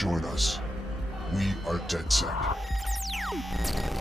Join us. We are DedSec.